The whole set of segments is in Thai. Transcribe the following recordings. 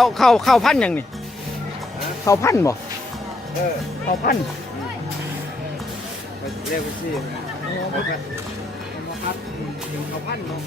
เขาเขาเขาพันธุ์หยังนี่เขาพันธุ์บ่เออเขาพันธุ์ไปเรียกไปสิเขาพัดเขาพันธุ์เขาพันธุ์เนาะ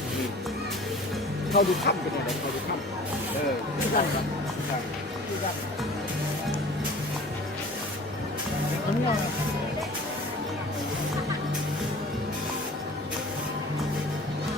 เขาดูค่ำเป็นอะไรเขาดูค่ำเออที่กันครับครับ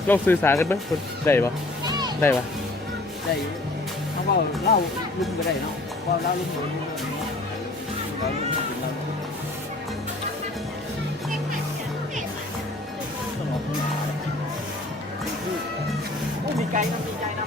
ลองสื่อสารกันเบ้างได้ปะได้ปะได้เขา ว่าเล่าลุ่มก็ได้เนาะว่าเล่าลุ่มก็ได้เราลุ่มเป็นเราต้องออกมาโอ้มีไก่นะมีไก่นะ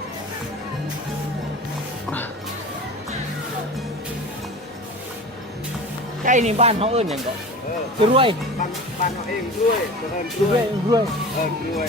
ไก่นี่บ้านเขาเอิ้นหยังก็เออคือรวยบ้านบ้านเราเองด้วยเจริญรวยรวยเออด้วย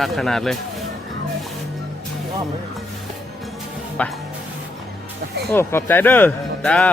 คักขนาดเลยไปโอ้ขอบใจเด้อเจ้า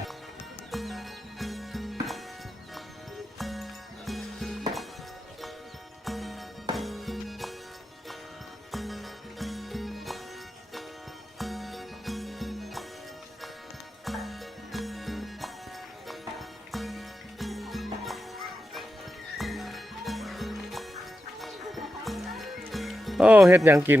โอ้เฮ็ดหยังกิน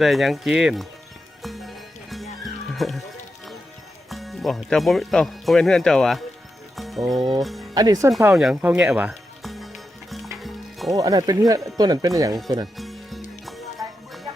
ได้หยังกินบ่เจ้าบ่เอ้าบ่เป็นเพื่อนเจ้าวะโอ้อันนี้ส้นเผาหยังเผาแงะวะโอ้อันนั้นเป็นเพื่อนตัวนั้นเป็นหยังตัวนั้น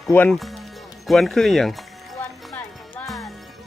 กวนกวนคืออหยังวันหมายความว่า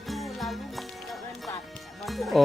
ผู้เราลูกเราเอินบัตรบอลโอ้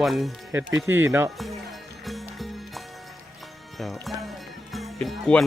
บอลเฮ็ดพิธีเนาะเจ้าเป็นกวน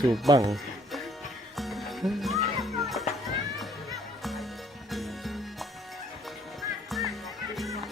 สูบบัง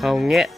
เอาแงะ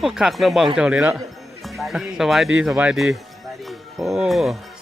พวกคักนาะบังเจ้าเลยเนาะสบายดีสบายดี โอ้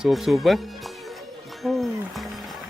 สูบสูบเบิ้งโอ้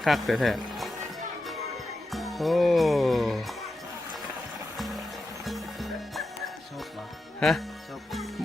คักแต่แท้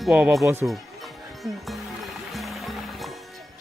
บบ่บ่บ่สูบ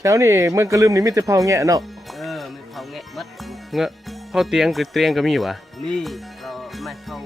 แถวนี้เมืองกระลืมนี่มีแต่เผาแงะเนาะเออไม่เผาแงะมัดเงอะเผาเตียงคือเตียงก็มีวะนี่เราไม่เผา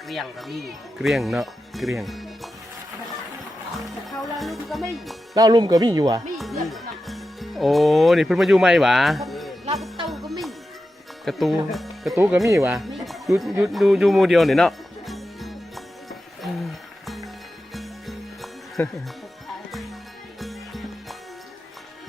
เกลียงก็มีเกลี้ยงเนาะเกลี้ยงเขาแล้วลูกก็ไม่เหล้าลุ่มก็มีอยู่วะไม่เลือกนะโอ้นี่เพิ่นมาอยู่ใหม่หวะเราก็เต้าก็ไม่กระตูกระตูก็มีวะอยู่อยู่อยู่อยู่หมู่เดียวนี่เนาะ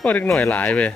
ก็เล็กหน่อยหลายเว้ย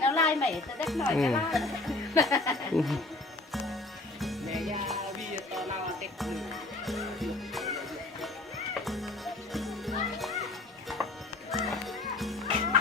แล้วลายใหม่จะเล็กหน่อยก็ลายแม่ยาวีตอนเราเต็กหนึ่ง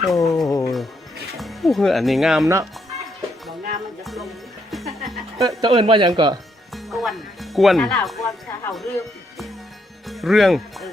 โอ้โหอันนี้งามเนาะบองงามมันจะลงเอ้ยเจ้าเอิญว่าหยังก็กวนกวนถ้าเรากวนถ้าเห่าเรื่อง เรื่องเออ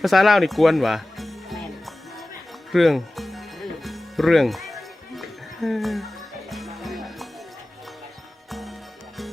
ภาษาลาวนี่กวนวะแม่นเรื่องเรื่องเรื่อง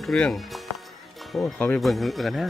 เรื่อง โอ้ขอไปเบิ่งกันนะ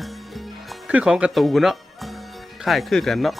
คือของการะตูนเนาะค่ายคือกันเนาะ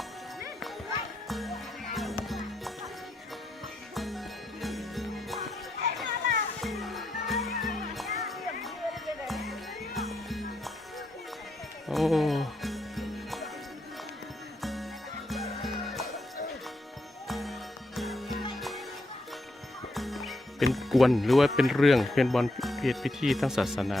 วน หรือว่าเป็นเรื่องเป็นบอลเพศพิธีทั้งศาสนา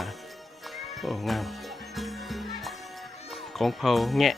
โอ้งาม ของเผาแงะ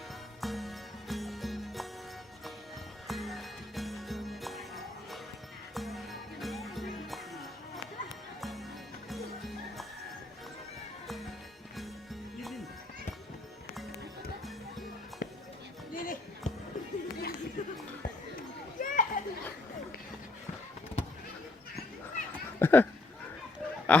เอา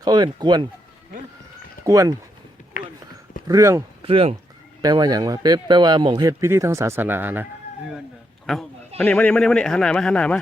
เขาเอินกวน กวน เรื่อง เรื่อง แปลว่าอย่างวะแปลแปลว่าหม่องเฮ็ดพิธีทางศาสนานะเอนเหรอเอามานี่มานี่มานี่มานี่หันหน้ามาหันหน้ามา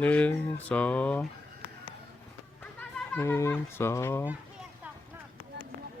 หนึ่งสองหนึ่งสอง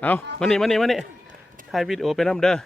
เอามานี่มานี่มานี่ ถ่ายวิดีโอไปน้ำเด้อ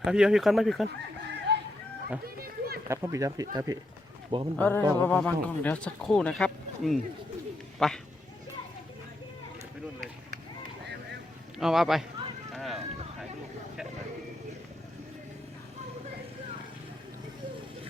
เอาพี่เอาพี่คอนมาพี่คอนเอาครับพ่อพี่ครับพี่ครับพี่บอกมันเออเดี๋ยวๆบางๆก่อนเดี๋ยวสักครู่นะครับ อืมไปไปนู่นเลยเอาว่าไปอ้าวถ่ายรูปแค่ไหน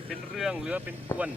เป็นเรื่องหรือเป็นกวน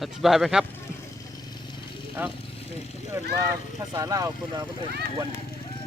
อธิบายไปครับ เอานี่เพิ่นเอิ้นว่าภาษาลาวเพิ่นว่าเพิ่นเอิ้นกวน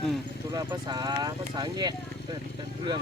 อืมตัวาภาษาภาษาแง่เอิ้นเป็นเรื่อง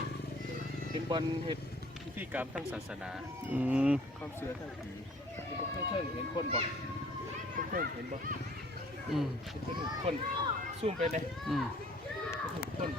เป็นบอลเฮ็ดพิธีกรรมทางศาสนา อืมความเชื่อทางผีเพิ่นเพิ่นเห็นคนบ่เพิ่นเพิ่นเห็นบ่อืมเพิ่นเห็นคนซูมไปเลยอืมเพิ่นเห็นคน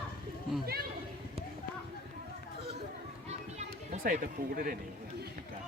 อืม บ่ใส่ตะปูได้เด้นี่พิธีการ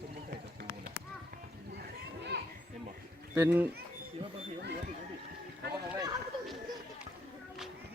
ต้องบ่ใส่ตะปูนะเห็นบ่ เป็นพี่ว่าบ่พี่ว่าพี่ว่าพี่ว่าพี่เอามาทางไหน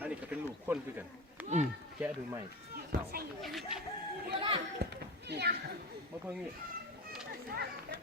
อันนี้ก็เป็นรูปคนคือกัน อืมแกะดูใหม่เสานี่มาเพิ่งนี่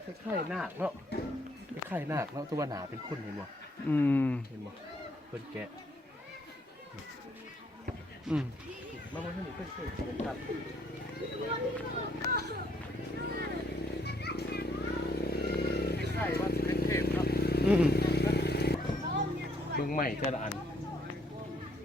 คล้ายๆนาคเนาะคล้ายๆนาคเนาะตัวหนาเป็นคนเห็นบ่อืมเห็นบ่เพิ่นแกะอืมมาเพิ่งนี่เพิ่นเพิ่นเพิ่นตัดคล้ายๆว่าสิ เป็นเทพเนาะอืมเบิ่งใหม่แต่ละอัน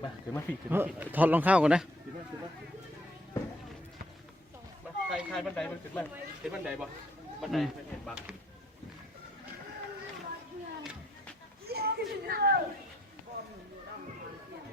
มาขึ้นมาผิดขึ้นเฮ้มายผิดถอดรองเท้าก่อนนะขึ้นมาขึ้นมามาใครใครบันไดมันขึ้นมาเห็นบันไดบ่บันไดมันเห็นบัก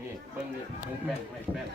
นี่เบิ้งนี่เบิ้งแป้นไม่แป้น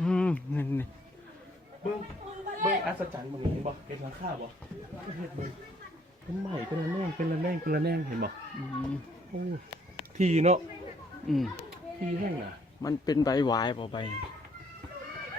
อืมนี่นี่เบิ้งเบิ้งอัศจรรย์มึงเห็นบ่เห็นราคาบ่เห็นเบิ้ง เป็นใหม่เป็นละแนงเป็นละแนงเป็นละแนงเห็นบ่อืมโอ้ทีเนาะอืมทีแห้งน่ะ มันเป็นใบหวายเปล่าใบ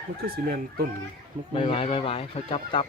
มันคือซีเมนต์ต้นมันใบหวายใบหวายเขาจับจับ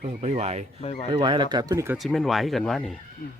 เออใบหวายใบหวายใบหวายแล้วก็ตัวนี้ก็ซีเมนต์หวายคือกันวะนี่อืม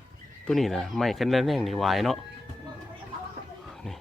ตัวนี้นะไม่กันละแนงนี่หวายเนาะนี่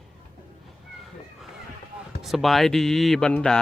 สบายดีบรรดา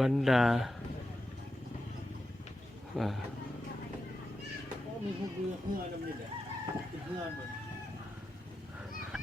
บรรดาอ่า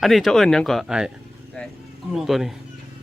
อันนี้เจ้าเอิญยังก่อไอ้ได้ตัวนี้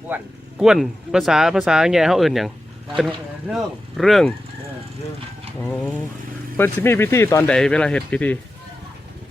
อ้วนกวนภาษาภาษาแง่เขาเอิญยังเป็นเรื่องเรื่องเออเรื่องโอ้เพิ่นสิมีพิธีตอนใดเวลาเฮ็ดพิธี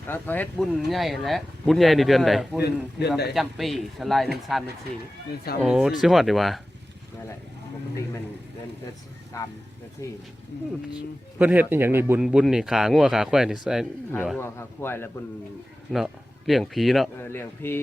แล้วก็เฮ็ดบุญใหญ่แหล้วบุญใหญ่ในเดือนใดบุญที่ว่าประจำปีสลายเดือนสามเดือนสี่โอ้สิฮอดดีว่านั่นแหละปกติมันเดือนเดือนสาม เดือนสี่เพิ่นเฮ็ดอหย่างนี้บุญบุญนี่ขางัวขาควายนี่ใส่ขานี่วะวัวขาควายแล้วบุญเนาะเลี้ยงผีเนาะเออเลี้ยงพี่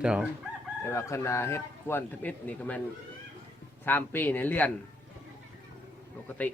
เจ้าแต่ว่าคณะเฮ็ดกวนทับอิดนี่ก็แมันสามปีในยเลื่อน ปกติ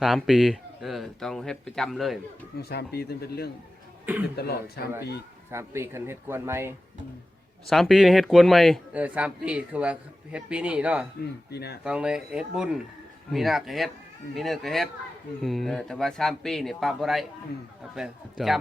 สามปีเออ ต้องเฮ็ดประจำเลยสามปีเป็นเรื่อง เป็นตลอดสามปีสามปีคันเฮ็ดกวนใหม่สามปีนี่เฮ็ดกวนใหม่เออสามปีคือว่าเฮ็ดปีนี้เนาะ อืมปีหน้าต้องเลยเฮ็ดบุญ มีหน้าก็เฮ็ด มีเนื้อก็เฮ็ดอืม เออแต่ว่าสามปีนี่ปรับบ่ได้อืมเอาไปจ้ะจ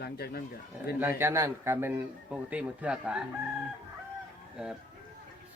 หลังจากนั้นก็ำเออหลังจากนั้นก็เป็นปกติมื้อเทื่อก็เอ่อ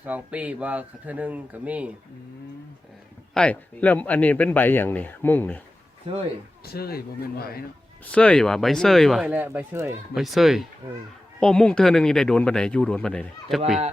สองปีบ่เทื่อหนึงก็มีอืมเออไอ้เริ่มอันนี้เป็นใบหยังนี่มุ่งนี่เชยเชื่อยบ่เป็นหวายเนาะเซยว่ะใบเซยว่ะเชยและใบเชยใบเซยเออโอ้มุ่งเธอหนึงนี่ได้โดนปานใดอยู่โดนปานใดนี่แต่จักปีว่า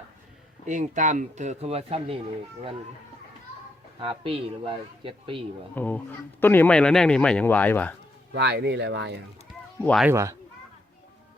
อิงตามเธอคือว่าซ้ำนี่นี่มัน ห้าปีหรือว่าเจ็ดปีบ่โอ้ต้นนี้ใหม่ละแนงนี่ใหม่หยังหวายว่ะวายนี่แหละวายอะหวายว่ะ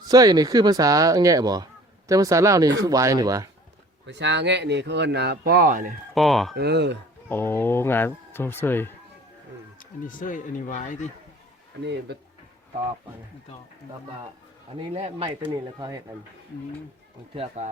เซยนี่คือภาษาแง่บ่แต่ภาษาลาวนี่คือหวายนี่ว่ะประชาแงะนี่เขาเอิ้นนะป้อนี่ป้อเออ โอ้งานเซยอันนี้เชื่อยอันนี้หวายดิอันนี้ไปตอกอันนี้ไม่ต่อตอกก็อันนี้แหละไม้ตัวนี้แหล้วเขาเฮ็ดอันอืมบางเทื่อก็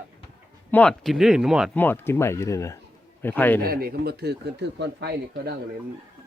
มอดกินได้หมอดมอดกินใหม่อยู่เลยนะ ไม่ไผ่เนี่ยอันนี้เขาบ่ถือขึ้นถือพ่นไฟนี่เขาดังนี่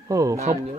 โอ้เขานานอยู่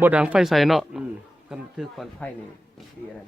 บ่ดังไฟใส่เนาะอืมกำถือควันไฟนี่ดีอะไร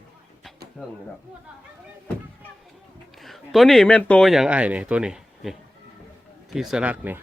เครื่องนี่ดอกตัวนี้แม่นตัวหยังไอ้นี่ตัวนี้นี่ ที่สลักนี่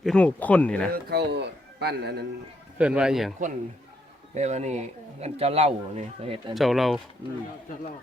เป็นหูปคนนี่นะเออเขาปั้นอันนั้นเพิ่นว่าอหยังคนแปลว่านี่อันเจ้าเล่านี่เขาเฮ็ดอันเจ้าเราอืมจะเล่า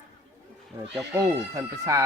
เออเจ้ากู้คันภาษา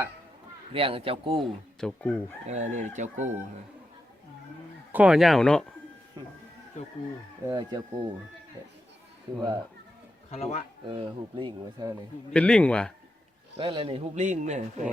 เรียกเจ้ากู้ เจ้ากู เออ นี่เจ้ากู้ ข้อยาวเนาะเจ้ากูเออเจ้ากู้คือว่าคารวะเออฮูบลิงว่าซั่นนี่เป็นลิงว่ะนั่นแหละนี่ฮูบลิงเนี่ยโอ้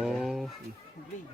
ลิง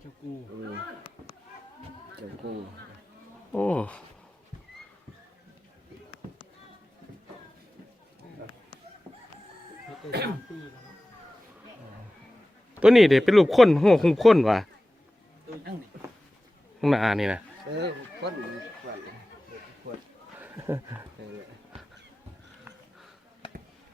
เจ้ากูเออเจ้ากู้โอ้ตัวนี้เด็เป็นรูปคนหัวคุมคนว่ะตัวนั่งนี่ ข้างหน้านี่นะเออคนวันคนเออ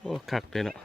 โอ้คักเลยเนาะ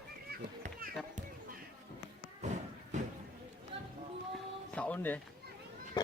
เสาเด้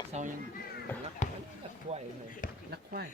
เสายังนักควายเลยนักควาย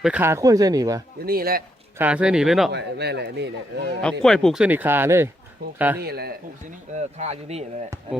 ไปขาข้วยเส้นนี่วะอยู่นี่แหละขาเส้นนี่เลยเนาะควายแม่แหละนี่แหละเออเอาข้วยผูกเส้นนี่ขาเลยผูกค่ะนี่แหละผูกสินี่เออคาอยู่นี่แหละโอ้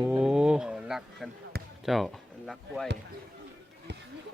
เออรักกัน เจ้า รักควาย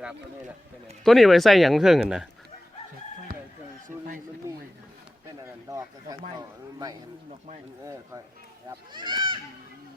รักตัวนี้แหละเป็นไงตัวนี้ไว้ใส่หยังเครื่องกันนะซื้อไฟซื้อไฟเป็นอะไรดอกกระทงไม้ไม้ดอกไม้เออค่อยรับ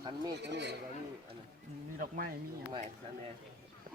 คันมีดตัวนี้แล้วก็มีอันนั้นมีดอกไม้มีอย่างไม้นั่นเอง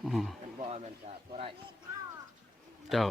อืมมันบ่มันจะบ่ได้เจ้า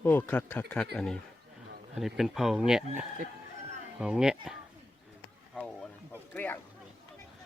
โอ้คักคักคักอันนี้ อันนี้เป็นเผาแงะเผาแงะเขาอะไรเขาเกลี้ยง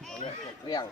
เขาเนี่ยเขาเกลี้ยง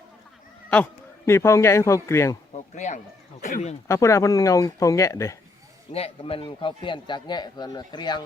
เอ้า นี่เผาแงะเผาเกลียงเขาเกลี้ยงเขาเครื่องเอาพวกเราเพิ่นเงาเผาแงะเด้แงะก็มันเขาเปลี่ยนจากแงะเพิ่นว่าเกลี้ยง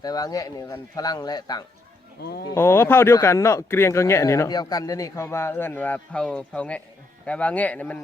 แต่ว่าแงะนี่กันฝรั่งและต่างโอ้เผาเดียวกันเนาะเกลียงกับแงะนี่เนาะเดียวกันเดี๋ยวนี้เขามาเอื้อนว่าเผาเผาแงะ แต่ว่าแงะนี่มัน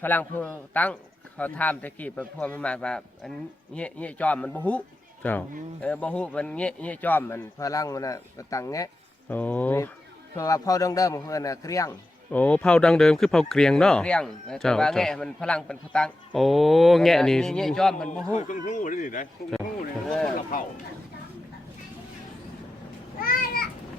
ฝรั่งผู้ตั้งเขาถามตะกี้เพิ่นพวกมันมาว่า อันเงี้ยเงี้ยจอมมันบ่ฮู้เจ้าเออบ่ฮู้มันเงี้ยเงี้ยจอมมันฝรั่งมันน่ะก็ตั้งแงะโอ้นี่เพราะว่าเผาดังเดิมของเพิ่นน่ะเกลี้ยง โอ้เผาดังเดิมคือเผาเกลียงเนาะเกลี้ยงแต่เจ้าว่าเจ้าแงะมันฝรั่งเป็นผู้ตั้งโอ้แงะนี่เงี้ยจอมมันบ่ฮู้เพิ่งรู้นี่นะเพิ่งรู้นี่เออคนละเผ่า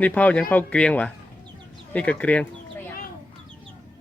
นี่เผาหยังเผาเกลียงวะนี่ก็เกลียง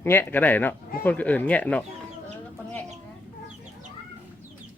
แงะก็ได้เนาะบางคนก็เอิ้นแงะเนาะเออคนแง่นะ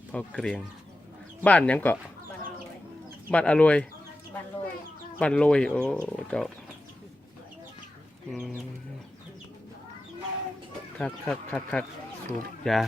เผาเกลียง บ้านหยังเกาะบันโรยบ้านอรวย บ้านโรยโอ้เจ้าคักคักคักคักสูบยา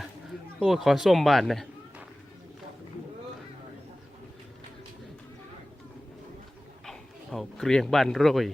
โอ้ขอส้มบ้านเนี่ยเผาเกลียงบ้านโรย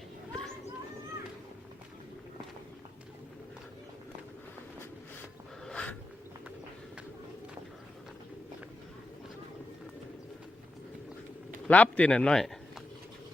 รับตีนั่นหน่อย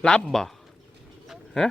รับบ่ฮะ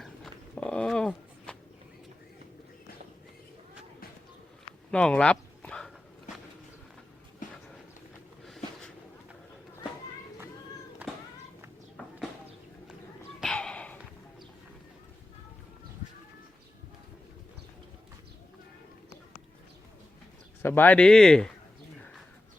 น้องรับสบายดี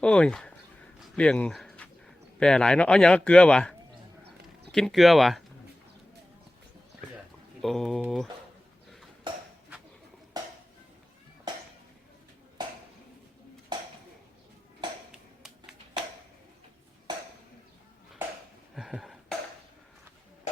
โอ้ยเลี้ยงแปรหลายเนาะ เอาอย่างเกลือวะ กินเกลือวะ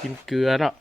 กินเกลือเนาะ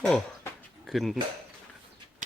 โอ้ขึ้น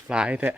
หลายแท้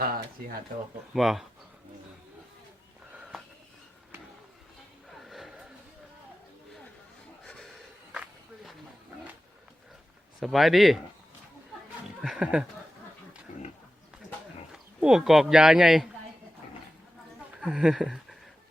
อ่าสิหาโตว่าสบายดี โอ้กอกยาใหญ่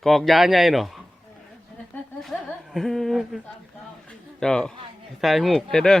กอกยาใหญ่เนาะ เจ้าทายหูกเด้อเด้อ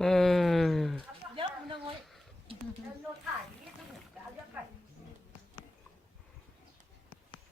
เออ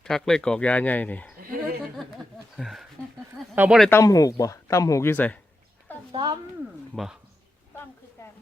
คักเลยกอกยาใหญ่นี่ เอาบ่ได้ตำหูกบ่ตำหูกอยู่ใส่ต้มบ่ต้มคือกัน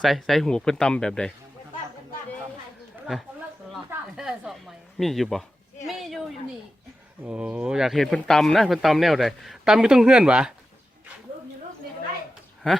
ใส่ใส่หูเพิ่นตำแบบใดฮะมีอยู่บ่มีอยู่อยู่นี่ โอ้อยากเห็นเพิ่นตำนะเพิ่นตำแนวใดตำอยู่ต้องเฮือนหวะฮะ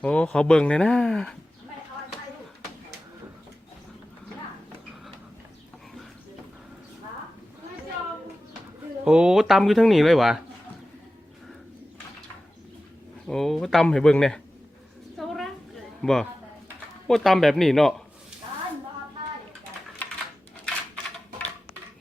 โอ้ขอเบิ่งหน่อยนะโอ้ตำอยู่ทั้งนี้เลยวะโอ้ตำให้เบิ่งเนี่ยโซระบ่โอ้ตำแบบนี้เนาะ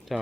เจ้า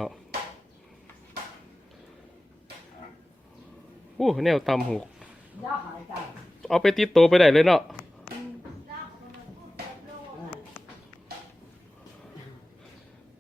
โอ้แนวตำหูเอาไปติดโตไปได้เลยเนาะ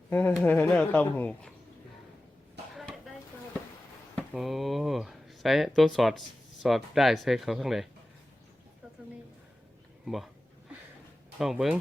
เออแนวตำหูโอ้ใส่ตัวสอดสอดได้ใส่เขาข้างในตัวตรงนี้บ่ลองเบิ้ง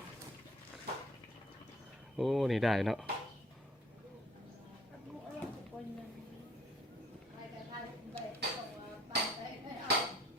โอ้ นี่ได้เนาะ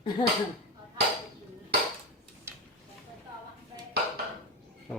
โอ้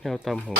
แนวตำหู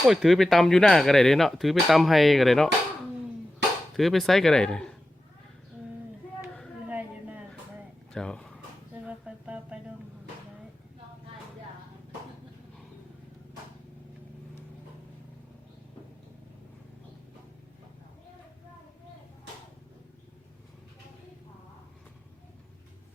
โอ้ยถือไปตำอยู่หน้าก็ได้เลยเนาะถือไปตำให้ก็ได้เนาะอืมถือไปไซส์ก็ได้เลยอืมอยู่ได้อยู่หน้าก็ได้เจ้าจะว่าไปป้าไปดมหอมได้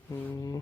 อืม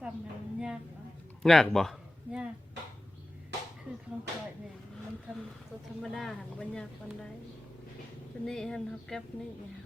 ทำมันยากเนาะยากบ่ยาก คือคำปล่อยเนี่ยมันทำตัวธรรมดาหันบรรยากคนได้ตัวนี้หันเขาแก็บนี่เนี่ย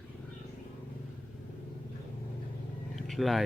ลาย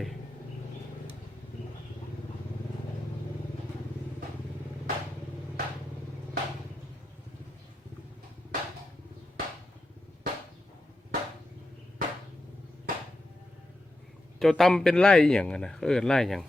จ้าตำเป็นไล่อหย่างอะนะเขาเอินไล่อหย่าง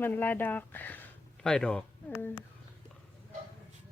มันลายดอกไล่ดอก เออ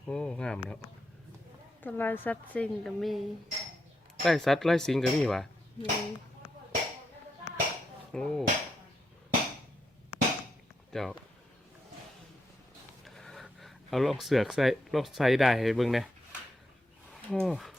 โอ้งามเนาะตัวลายสัตว์สิ่งก็มีไล่สัตว์ไล่สิงก็มีวะมีโอ้เจ้าเอาลองเสือกใส่ลองใส่ได้ให้เบิ่งแหน่โอ้โอ้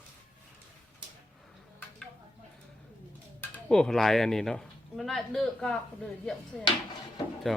หลายอันนี้เนาะมันน่าดื้อก็ดื้อเยี่ยมเสียเจ้า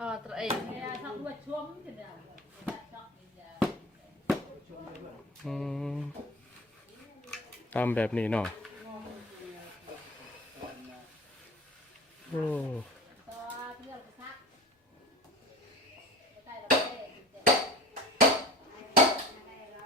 อ๋อตัวเองอืมตามแบบนี้เนาะโอ้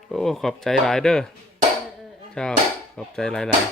โอ้ขอบใจหลายเด้อเจ้าขอบใจหลาย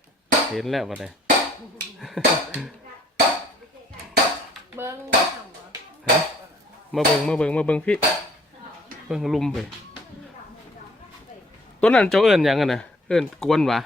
ๆ เห็นแล้ววันนี้ เบิ้งทำวะ ฮะ มาเบิงมาเบิงมาเบิงพี่เบิงลุมไปต้นนั้นเจ้าเอิญยังกันนะเอิญกวนวะ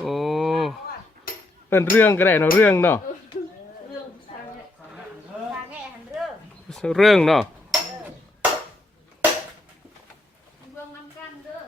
โอ้เอิญเรื่องก็ได้เนาะเรื่องเนาะเรื่องเนาะ เบิ้งน้ำกันเด้อ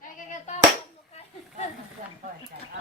ใกล้ๆๆต้อง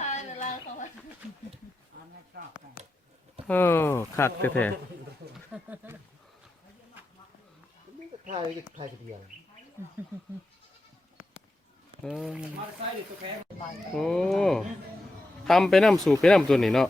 ตายเวลาเขาว่า โอ้คัก แท้ถ่ายถ่ายทีเดียวๆเออโอ้ตำไปน้ำสูบไปน้ำตัวนี้เนาะ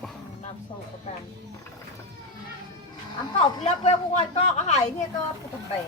ăn cỏ kia quê của ngoài co có hải nghe co của tập bè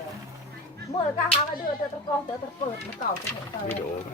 mời ca hàng đưa tới tập con tới tập phượt nó cỏ cho mẹ tao วิดีโอไป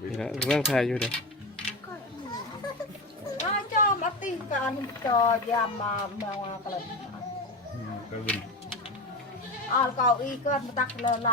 นี่นะเรื่องไทยอยู่เด้อมาจอมาตีกันจอยามมาเมืองมากันเลยกระวินเอาเก้าอี้ก็มาตักเลล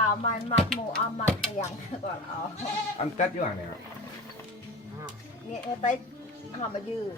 ามันมักหมูเอามันเตียงก่อนเอาอันตัดอยู่อะเนี่ยเนี่ยไปหามายืด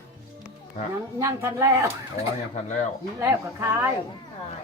ยังยังทันแล้ว อ๋อยังทันแล้วแล้วก็คายขาย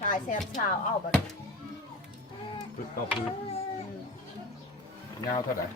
ขายแซมชาวเอาบัดพื้นต่อพื้นยาวเท่าไหร่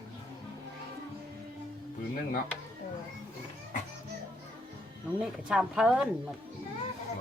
พื้นหนึงเนาะ น้องนี่ก็ชามเพิ่นหมด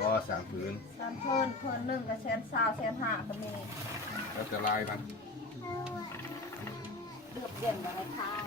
รอสามพื้นแซมเพิ่นเพิ่นหนึ่งกับแซมชาวแซมห้าก็มีแล้วจะลายมันเลือกเย็นอะไรทาย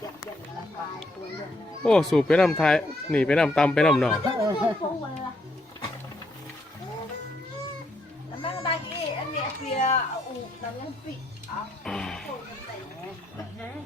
เย็นเย็นอะไรทายตัวเย็นอะไรโอ้สูบไปน้ำท้ายหนีไปน้ำตำไปน้ำหนองแล้วแม่ก็ได้อีอันเนี้ยเสียอูน้ำยังปิเอา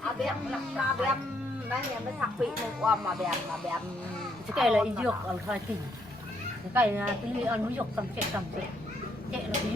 เอาแบมหลักตาแบมแม่เนี่ยไม่ถักปีหนึ่งว่ามาแบมมาแบมจะไก่ละอีหยกเอาคายติ่งจะไก่นะตีลีอันมุยกตำเจ๊ตำเจ๊เจ๊ละอีหย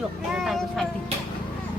กจะไก่ก็ใช้ติ่ง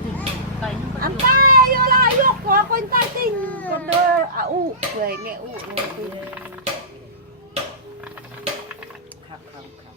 ติ่งไก่นี่ก็อันหยกตายอยู่ละยกหัวคนตายจริงก็เด้ออะอู้เลยเนี่ยอู้เลยครับครับครับ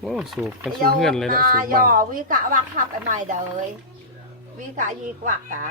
โอ้สูบกันสูบเพื่อนเลยนะสูบยบัองวิกะวักขับไอ้ใหม่เดยวิกะยีกวักกะ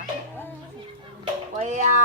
ไว้อะ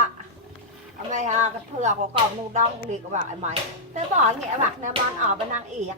ไมฮะกระเทือกหัวกรอบนูดองหลีกวักไอ้ใหม่แต่บอกเงี้ยวักเนี่ยมันออกเป็นนางเอก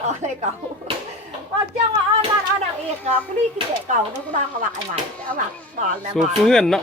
เอาเลยเก่าว่าเจ้าเอามันเอานางเอกเก่ากูนี่คือเด็กเก่านูดองวักไอ้ใหม่เอาวักตอนแล้วสูบเพื่อนเนาะ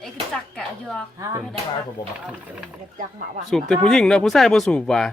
เอกจักกะยอกฮะไม่ได้ลายว่าผมบอกมาถูกเลยเด็กจักหมาวักสูบแต่ผู้หญิงเนาะผู้ชายบ่สูบว่ะ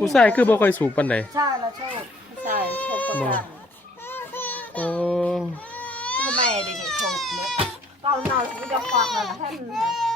ผู้ชายคือบ่ค่อยสูบปานใดใช่แล้วชอบใช่ชอบคนนั้นโอ้ทำไมเด็กชอบเนาะก็นอนกูจะฟังนะท่านมาให้อะใครเจ๊งอะอ๋อแล้วเจ๊อ๋อก็ไอ้เป็นฟักอะไรอย่าเหมือนไอ้ตรีมนั่นใกล้ไม่ถึงไกลดังว่าพอแล้วเจ๊ก็ไอ้อันก็ไอ้ตรีมนั่นอ๋ออย่าเหมือนไอ้ฟักอะ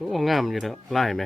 โอ้งามอยู่แล้วไล่ไหม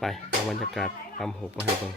ไปเอาบรรยากาศทำหกมาให้เบิ่ง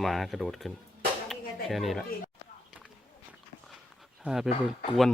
หมากระโดดขึ้น แค่นี้ละ พาไปเบิ่งกวน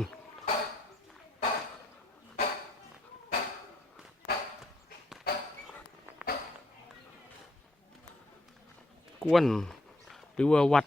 กวน หรือว่าวัด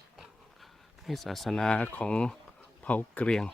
ในศาสนาของเผ่าเกรียง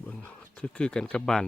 เบิ่ง คือคือกันกับบัน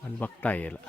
มันบักไต่ละ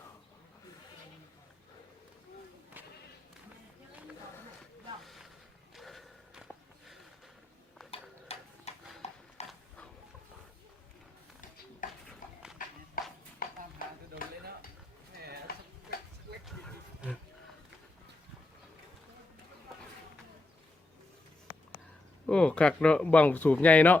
โอ้คักเนาะบังสูบใหญ่เนาะ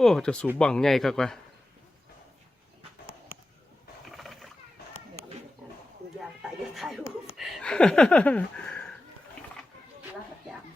โอ้ จะสูบบังใหญ่ครับว่ะ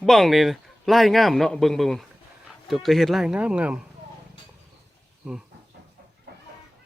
บังนี่ไล่งามเนาะเบิ่งเบิ่งเจะเคยเห็นไล่งามงาม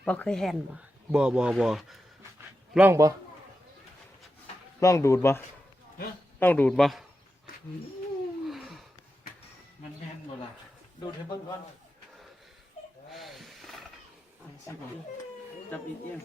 บ่เคยเห็นบ่บ่บ่บ่ลองบ่ล่องดูดบ่ล่องดูดบ่มันแม่นบ่ล่ะดูดให้เบิ่งก่อน สิบ่จับอีกเอียง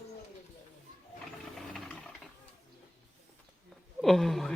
โอ้ย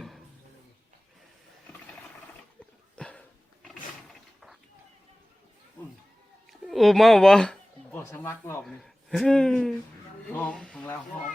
โอ้เมาบ่บ่สมัครรอบนี้หอมของเราหอม